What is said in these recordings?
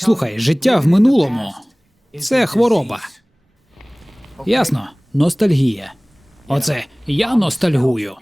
Слухай, життя в минулому це хвороба. Ясно? Ностальгія. Оце я ностальгую.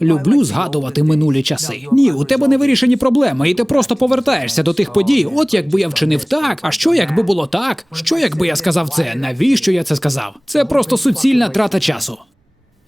Люблю згадувати минулі часи. Ні, у тебе не вирішені проблеми, і ти просто повертаєшся до тих подій. От якби я вчинив так, а що якби було так? Що якби я сказав це? Навіщо я це сказав? Це просто суцільна трата часу.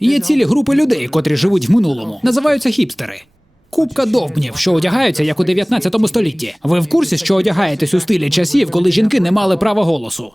Є цілі групи людей, котрі живуть в минулому. Називаються хіпстери. Купка довбнів, що одягаються як у 19 столітті. Ви в курсі, що одягаєтесь у стилі часів, коли жінки не мали права голосу?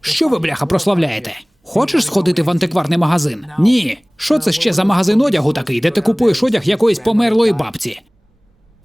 Що ви, бляха, прославляєте? Хочеш сходити в антикварний магазин? Ні. Що це ще за магазин одягу такий, де ти купуєш одяг якоїсь померлої бабці?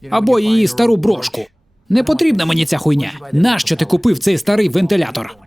Або її стару брошку. Не потрібна мені ця хуйня. Нащо ти купив цей старий вентилятор?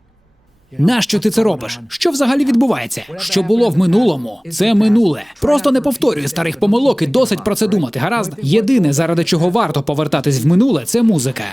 Нащо ти це робиш? Що взагалі відбувається? Що було в минулому? Це минуле. Просто не повторюй старих помилок і досить про це думати. Гаразд. Єдине, заради чого варто повертатись в минуле, це музика.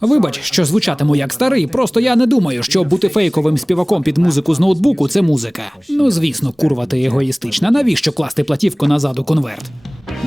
Вибач, що звучатиму як старий, просто я не думаю, що бути фейковим співаком під музику з ноутбуку це музика. Ну звісно, курва ти егоїстична. Навіщо класти платівку назад у конверт?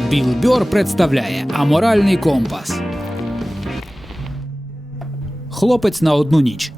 Біл Бьор представляє аморальний компас. Хлопець на одну ніч.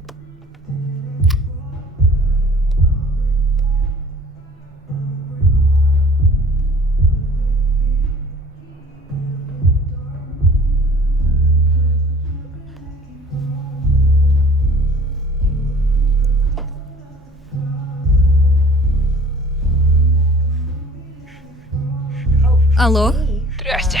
Алло, Трястя,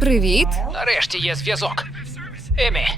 привіт. нарешті є зв'язок. Емі,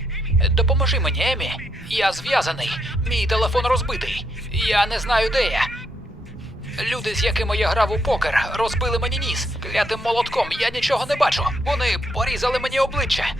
допоможи мені, Емі. Я зв'язаний. Мій телефон розбитий. Я не знаю, де я. Люди, з якими я грав у покер, розбили мені ніс клятим молотком. Я нічого не бачу. Вони порізали мені обличчя.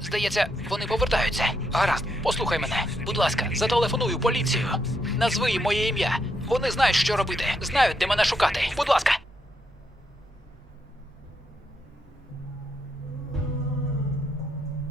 Здається, вони повертаються. Гаразд, послухай мене. Будь ласка, зателефоную поліцію. Назви їм моє ім'я. Вони знають, що робити. Знають, де мене шукати. Будь ласка.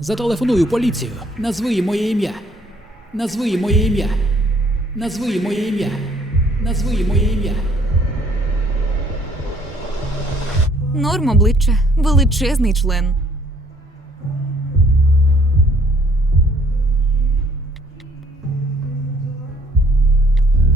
Зателефоную поліцію. Назви моє ім'я. Назви моє ім'я. Назви моє ім'я. Назви моє ім'я. Норм обличчя, величезний член.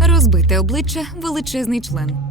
Розбите обличчя, величезний член.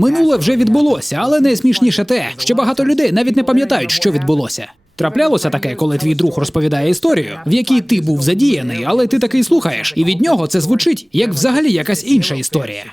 Минуле вже відбулося, але найсмішніше те, що багато людей навіть не пам'ятають, що відбулося. Траплялося таке, коли твій друг розповідає історію, в якій ти був задіяний, але ти такий слухаєш, і від нього це звучить як взагалі якась інша історія.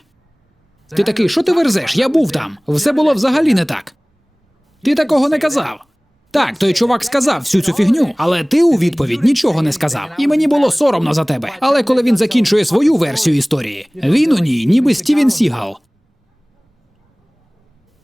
Ти такий, що ти верзеш? Я був там. Все було взагалі не так. Ти такого не казав. Так, той чувак сказав всю цю фігню, але ти у відповідь нічого не сказав. І мені було соромно за тебе. Але коли він закінчує свою версію історії, він у ній ніби Стівен Сігал.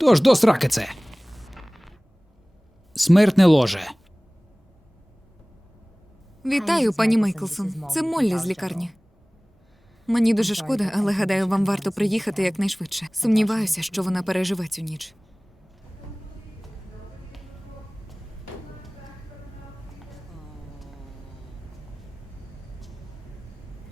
Тож до сраки це. Смертне ложе. Вітаю, пані Майклсон. Це Моллі з лікарні. Мені дуже шкода, але гадаю, вам варто приїхати якнайшвидше. Сумніваюся, що вона переживе цю ніч.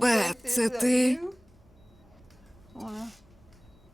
Бет, це ти?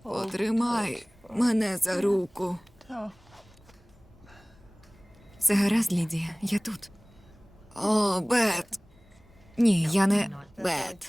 Потримай мене за руку. Все гаразд, Лідія, я тут. О, Бет. Ні, я не Бет.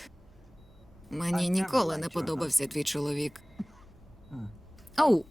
Мені ніколи не подобався твій чоловік. Оу.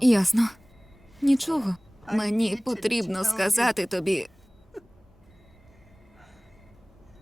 Ясно. Нічого. Мені потрібно сказати тобі,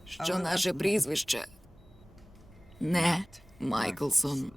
що наше прізвище не Майклсон,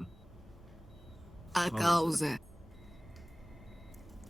а Каузе.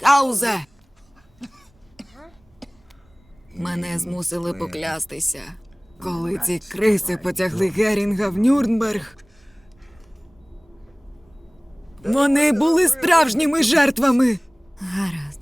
Каузе! Мене змусили поклястися, коли ці криси потягли Герінга в Нюрнберг. Вони були справжніми жертвами. Гаразд.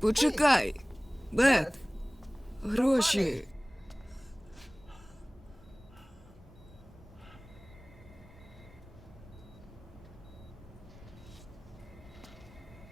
Почекай. Бет. Гроші.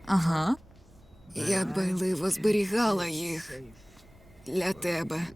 Ага. Я дбайливо зберігала їх для тебе.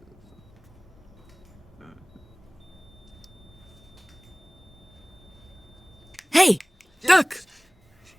Гей! Так!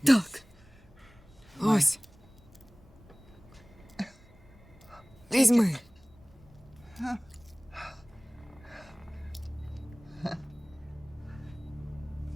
Так. Ось. Візьми.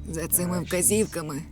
За цими вказівками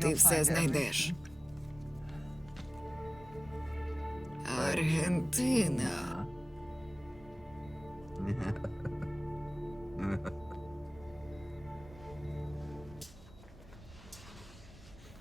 ти все знайдеш. Аргентина.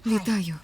Вітаю.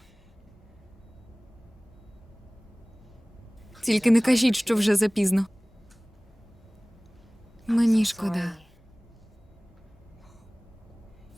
Тільки не кажіть, що вже запізно. Шкода.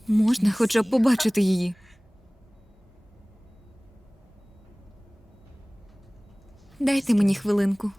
Можна хоча б побачити її. Дайте мені хвилинку.